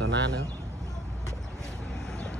តណា nữa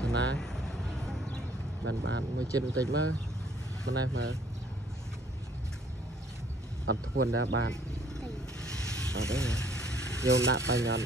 តណាបានបានមួយចិត្តបន្តិចមើលប៉ុណ្ណេះមើលអត់ធ្ងន់ដែរបានអត់ទេយកដាក់បាញ់អត់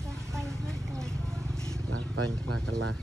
ខ្លះបាញ់ខ្លះទៅខ្លះបាញ់ខ្លះកន្លះ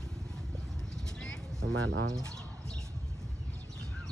ប្រហែលអង្គ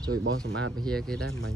ជួយបោសសម្អាតវិហារគេដែរមិញ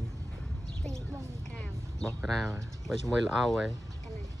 ទីបងកាមបោះក្រៅហ៎បើជាមួយល្អហើយកណាចា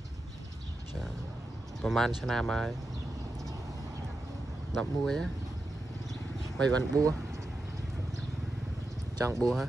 ប្រហែលឆ្នាំហើយ11ហ៎មិនបានបួសចង់បួសហ៎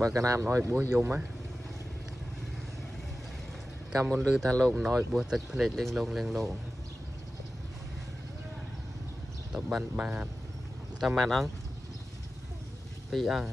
បើកណាមមិនអោយបួសយំហ៎កាលមុនឮថាលោកមិនអោយបួសទឹកភ្នែកលេងលងលេងលងតបានបាទតាមបានអង្គពីរអង្គ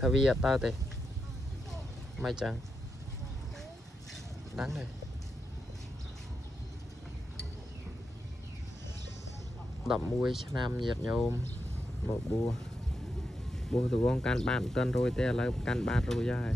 ថាវាអត់តើទេមិនចឹងដឹងទេ 11ឆ្នាំញាតញោមមកបួសបួសទៅវងកាន់បានមិនទាន់រួយទេឥឡូវកាន់បានរួយហើយ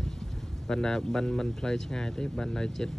ប៉ុន្តែបិណ្ឌមិនផ្លូវឆ្ងាយទេបិណ្ឌនៅចិត្ត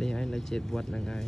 នេះឯងនៅចិត្តវត្តហ្នឹងឯង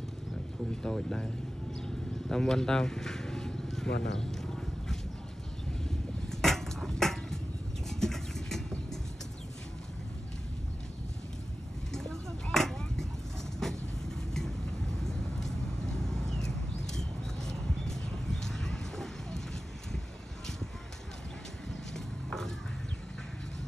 ភូមិតូចដែរតាមវត្តទៅវត្តណា មិន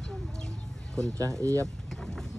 ខ្លួនអែក គុណចាស់អៀប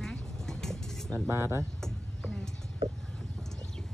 ណាបានបាទហ៎ណា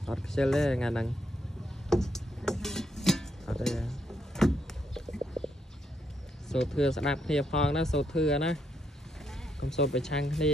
អត់ខ្ជិលទេថ្ងៃហ្នឹងអត់ទេសូត្រធឿស្ដាប់គ្នាផងណាសូត្រធឿណាកុំសូត្រប្រឆាំងគ្នា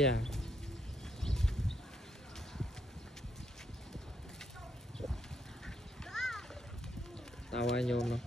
តើឲ្យញោមនោះ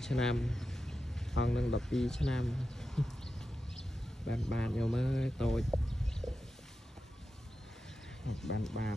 11ឆ្នាំអង្គនឹង12ឆ្នាំ បានបាទញោមអើយតូចបានបាទ